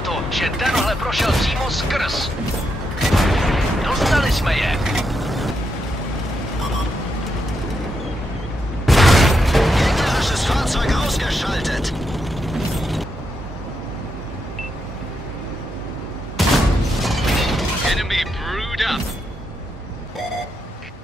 to, že tenhle prošel přímo skrz. Dostali jsme je. Gegnerisches Fahrzeug ausgeschaltet. Enemy brewed up.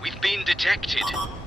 We've been detected.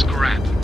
scrap.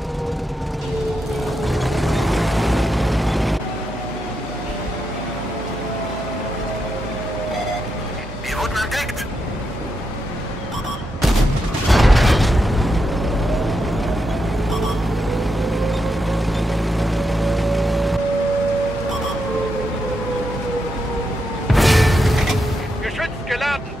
Geladen!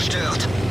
zerstört.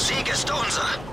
Sieg ist unser.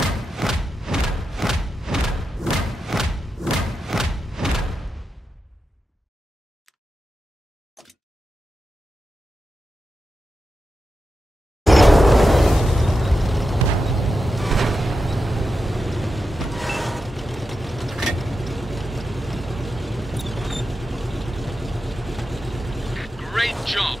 jump.